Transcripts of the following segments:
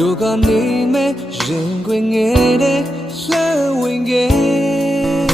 ကြိုကနေမဲ့ရင်ခွင်ငယ်တဲ့လှမ်းဝင်ငယ်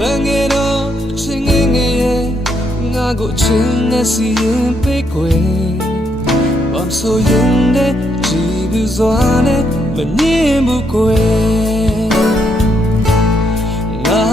လမ်းငယ်တော့အချင်းငယ်ငယ်ရဲ့ငါကိုအချင်းနဲ့စီ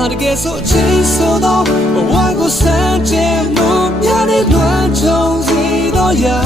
တဲ့ကြည်ဘူးစွာနဲ့မငြင်းဘူးကွယ်ငါတကယ်ဆိုအချင်းဆိုတော့ဘဝကိုစမ်းကြင်မှုများတဲ့လွမ်းကြုံစီတော့ရာ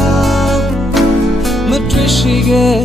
မတွေ့ရှိခဲ့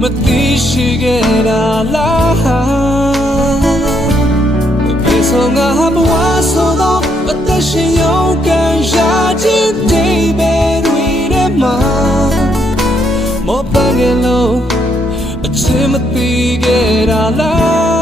မသိရှိခဲ့တာလားတကယ်ဆိုငါဘဝဆိုတော့အသက်ရှင်ရုံးကန်ရာခြင်းဒီပဲတွေထဲမှာမောပန်းကလေးအချင်းမသိခဲ့တာလား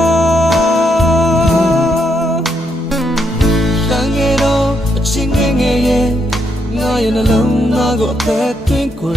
ရဲ့နှလုံးသားကိုအသက်သွင်းခွေ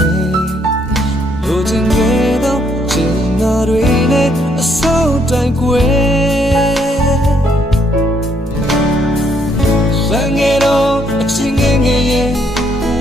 လူချင်းငယ်တော့ချင်နာတွေနဲ့အဆောက်တိုင်ခွေတန်ငယ်တော့အချင်းငယ်ငယ်ရဲ့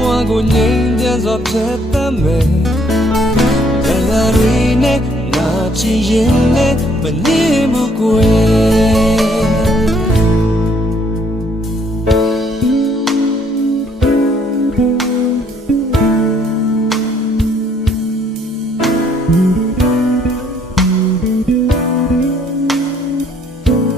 ဘဝကိုငြိမ်းချမ်းစွာဖြတ်သန်းမယ်တရားတွေနဲ့ငါချင်ရင်နဲ့မငြင်းဘူးကွယ်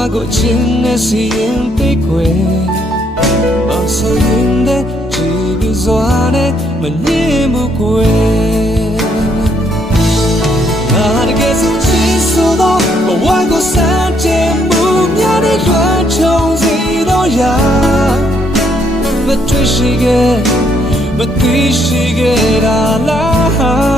ငါကိုအချင်းနဲ့စီရင်ပေးခွယ်ဘာဆိုရင်တဲ့ကြည်ပြီးစွာနဲ့မငြင်းဘူးကွယ်ငါတကယ်ဆိုချစ်ဆိုတော့ဘဝကိုစမ်းကြင်မှုများတဲ့လွှမ်းခြုံ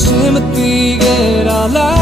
ချင်းမသိခဲ့တာလား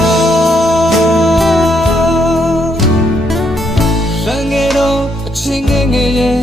လမ်းငယ်တော့အချင်းငယ်ငယ်ရဲ့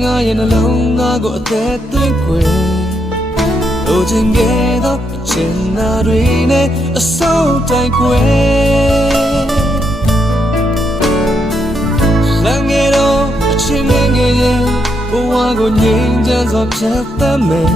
ငါရဲ့နှလုံးသားကိုအသက်သွင်းခွေလိုချင်ခဲ့တော့အချင်းနာတွေနဲ့အဆုံးတိုင်ခွေလမ်းငယ်တော့အချင်းငယ်ငယ်ရဲ့ဘဝကိုငြိမ်းချမ်းစွာဖြတ်သန်းမယ်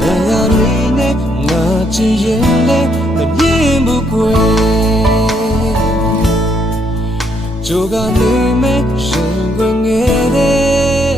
တရားတွေနဲ့ ငါချင်ရင်လည်းမမြင်ဘူးကွယ်ကြိုကနေမဲ့ရှင်ခွင်ငယ်တဲ့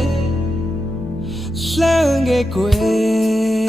လှမ်းခဲ့ကွယ်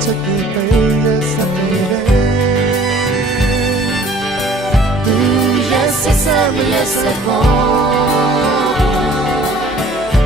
took me places I needed. Ooh, yes, yes, I'm yes, I'm home.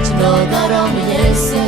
To know that I'm yes, yes.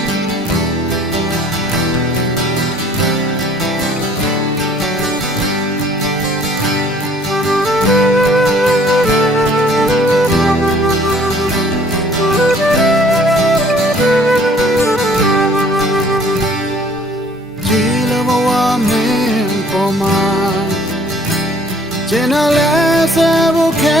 ကျင်နာလဲဆဖို့ခဲ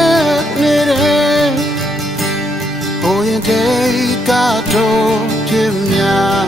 နေတယ်ဟိုရင်တေကတော့ဖြစ်များ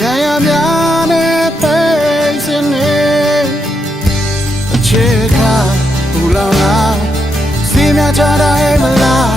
တရားများနဲ့ပိတ်စင်နေအခြေခါဘူလောင်လာစီမြချတာရဲ့မလား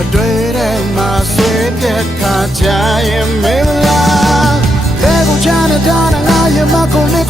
အတွေ့ထဲမှာဆွေးပြက်ခါကြရင်မေးမလားလေကိုချမ်းတဲ့ဒါနငါရမကိုလေ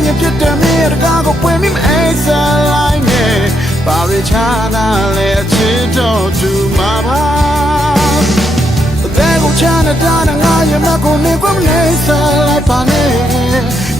ည်နေရရင်ဖြစ်တဲ့မြေတကားကိုပွင့်မိမအိမ်စားလိုက်နဲ့ပါရချာနာလေအချစ်တော်သူမှာပါလေကိုချမ်းတဲ့ဒါနငါရမကိုလေကိုမနေစားလိုက်ပါနဲ့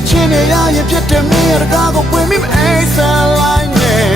ချင်နေရရင်ဖြစ်တဲ့မြေတကားကိုပွင့်မိမအိမ်စားလိုက်နဲ့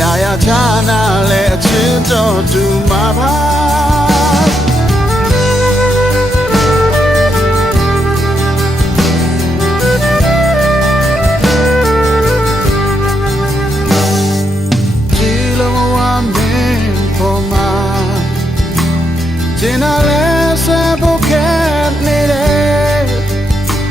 ရာရာချာနာလေအချစ်တော်သူမှာပါ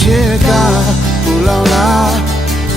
ချစ်ကဘူလောင်လာ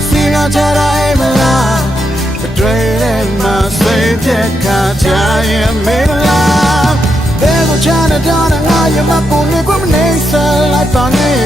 စီနာချတာအိမ်မလားအတွေ့ထဲမှာစိတ်ပြက်ခါကြရင်မေးမလား There go China down and I am up on the women ace like Bonnie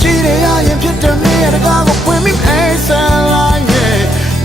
ကြည်ရရရင်ဖြစ်တဲ့မြေတကားကိုပွင့်မိအိဆန်လိုက်ရဲ့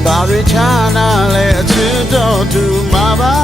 ဘာတွေချာနာလဲအချစ်တော်သူမှာပါ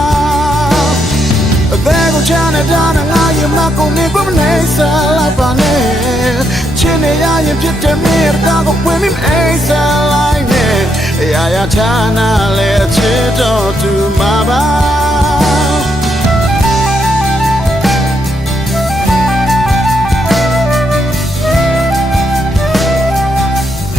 There go China down and I am up on the women ace like Bonnie ချင်းနေရရင် ဖြစ်တဲ့မြေတကားကိုပွင့်မိအိဆန်လိုက်ရဲ့ရာရာချာနာလဲအချစ်တော်သူ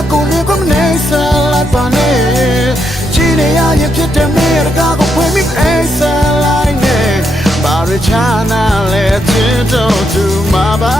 and I am up on the women ace like Bonnie ချင်းနေရရင်ဖြစ်တဲ့မြေတကားကိုပွင့်မိအိဆန်လိုက်ရဲ့ဘာရချာနာလဲချစ်တော်သူမှာပါ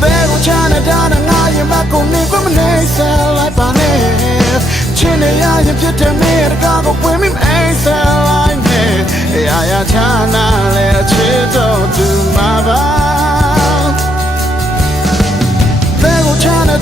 There go China down and နေဆက်လိုက်ပါနဲ့ချင်းနေရရင်ဖြစ်တဲ့နေတကားကိုပွင့်မိအိမ်ဆက်လိုက်နဲ့ရာရာချာ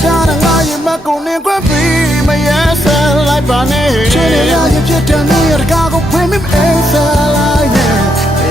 ချမ်းချမ်းငါရင်မကုန်နေခွင့်ပြီးမရဲဆန်လိုက်ပါနဲ့ချင်းရရရင်ဖြစ်တဲ့နေရကားကိုဖွင့်မိအေးဆန်လိုက်နဲ့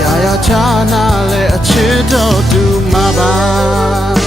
ရာရာချာနာလေအချစ်တော့သူမှာပါ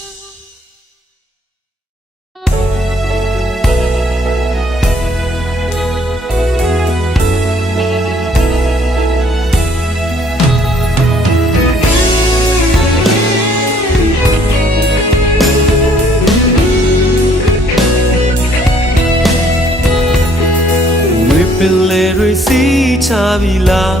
ပြီလား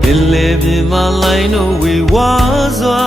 ပင်လေပြင်မှာလိုင်းတို့ဝေဝါစွာ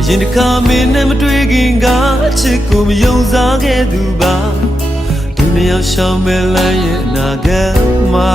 အရင်တစ်ခါမင်းနဲ့မတွေ့ခင်ကအချစ်ကိုမယုံစားခဲ့သူပါဒီနှစ်ယောက်ရှောင်းမဲ့လမ်းရဲ့အနာဂတ်မှာ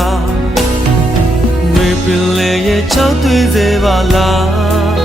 ဝေပင်လေရဲ့ချောက်သွေးစေပါလား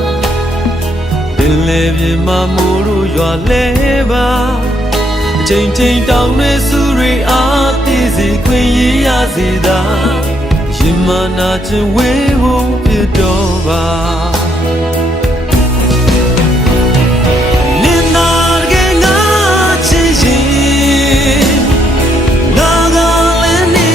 ပင်လေပြင်မှာမိုးတို့ရွာလဲပါချိန်ချိန်တောင်းနေစုတွေအားပြည့် စေခွင့်ရရစေသာရင်မနာခြင်းဝေးဖို့ဖြစ်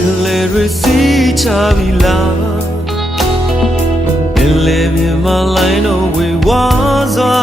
င်လေရစီချပြီလားပင်လေမြင်မလိုင်းတော့ဝေဝါစွာ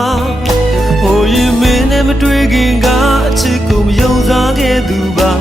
ဟိုရင်မင်းနဲ့မတွေ့ခင်ကအချစ်ကိုမယုံစားခဲ့သူပါ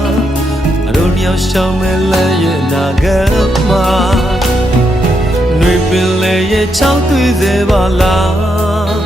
အတို့နှစ်ယောက်ရှောင်းမဲ့လမ်းရဲ့အနာဂတ်မှာနှွေပင်လေရဲ့ချောင်းသွေးစေပါလား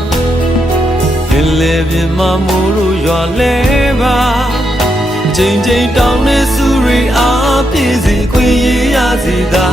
ပင်လေပြင်မှာမိုးလို့ရွာလဲပါ ချိန်ချိန်တောင်းနေစုရိအားပြည့်စေခွင့်ရရစေသာ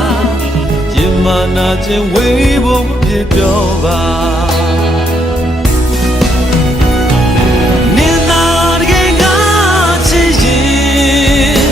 ရင်မနာခြင်းဝေးဖို့ပြပြောပါနင်နာတကယ်ငါချစ်ရင်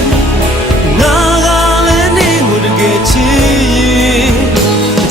ငါကလည်းနေမှုတကယ်ချစ်ရင်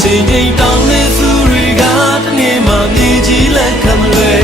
ချိန်ချိန်တောင်းနေစုရိကတနေ့မှမြေကြီးလက်ခံမလဲ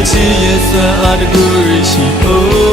အချစ်ရဲ့ဆွမ်းအားတကူရရှိဖို့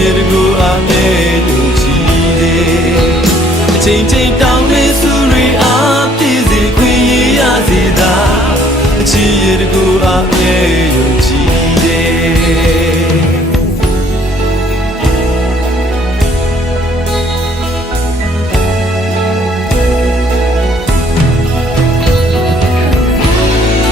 ရဲ့တကူအားနဲ့လူကြည့်တယ်အချိန်ချင်းတောင်းနေစု